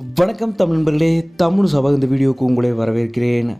வணக்கம் தமிழ் நண்பர்களே தமிழ் சபா இந்த வீடியோவுக்கு உங்களை வரவேற்கிறேன்.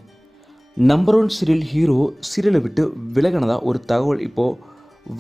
நம்பர் ஒன் சீரியல் ஹீரோ சீரியலை விட்டு விலகினதாக ஒரு தகவல் இப்போது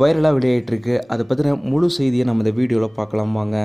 வைரலாக வெளியாகிட்டுருக்கு அதை பற்றின முழு செய்தியை நம்ம இந்த வீடியோவில் பார்க்கலாம் வாங்க.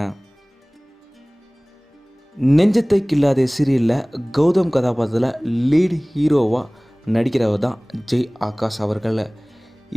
நெஞ்சத்தை கில்லாத சீரியலில் கௌதம் கதாபாத்திரத்தில் லீட் ஹீரோவாக நடிக்கிறவர் தான் ஜெய் ஆகாஷ் அவர்கள்.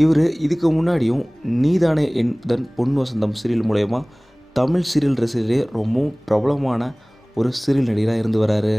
இவர் இதுக்கு முன்னாடியும் நீதானே என்பதன் பொன் வசந்தம் சீரியல் மூலயமா தமிழ் சீரியல் ரசிகர்களே ரொம்பவும் பிரபலமான ஒரு சிறில் நடிகராக இருந்து வராரு.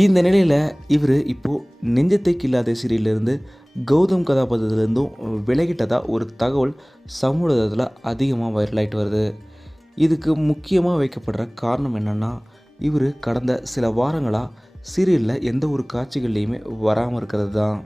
இந்த நிலையில் இவர் இப்போது நெஞ்சத்தைக்கு இல்லாத சீரியலிருந்து கௌதம் கதாபாத்திரத்திலேருந்தும் விலகிட்டதாக ஒரு தகவல் சமூகத்தில் அதிகமாக வைரலாகிட்டு வருது. இதுக்கு முக்கியமாக வைக்கப்படுற காரணம் என்னென்னா இவர் கடந்த சில வாரங்களாக சீரியலில் எந்த ஒரு காட்சிகள்லேயுமே வராமல் இருக்கிறது தான்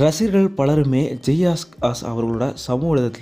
ரசிகர்கள் பலருமே ஜெயாஸ் ஆஸ் அவர்களோட சமூக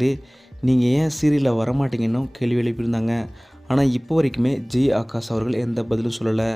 நீங்கள் ஏன் சீரியலில் வரமாட்டீங்கன்னு கேள்வி எழுப்பியிருந்தாங்க. ஆனால் இப்போ வரைக்குமே ஜெய் ஆகாஷ் அவர்கள் எந்த பதிலும் சொல்லலை.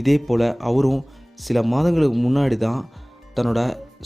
இதே போல் அவரும் சில மாதங்களுக்கு முன்னாடி தான் தன்னோட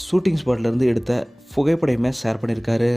ஷூட்டிங் ஸ்பாட்லேருந்து எடுத்த புகைப்படமே ஷேர் பண்ணியிருக்காரு.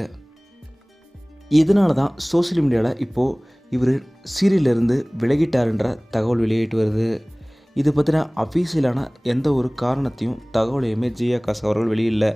இதனால தான் சோஷியல் மீடியாவில் இப்போது இவர் சீரியலிருந்து விலகிட்டாருன்ற தகவல் வெளியிட்டு வருது. இது பற்றின அஃபீஷியலான எந்த ஒரு காரணத்தையும் தகவலையுமே ஜி ஆகாஷ் அவர்கள் வெளியிடல.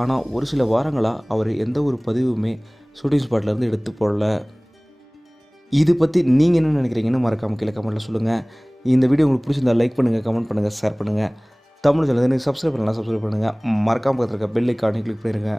ஆனால் ஒரு சில வாரங்களாக அவர் எந்த ஒரு பதிவுமே ஷூட்டிங் ஸ்பாட்லேருந்து எடுத்து போடல. இது பற்றி நீங்கள் என்ன நினைக்கிறீங்கன்னு மறக்காமல் கீழே கமெண்ட்டில் சொல்லுங்கள் இந்த வீடியோ உங்களுக்கு பிடிச்சிருந்தா லைக் பண்ணுங்கள் கமெண்ட் பண்ணுங்கள் ஷேர் பண்ணுங்கள் தமிழ் சேனல் சப்ஸ்கிரைப் பண்ணலாம் சப்ஸ்கிரைப் பண்ணுங்கள் மறக்காமல் பக்கத்தில் பெல் ஐக்கானே கிளிக் பண்ணிடுங்க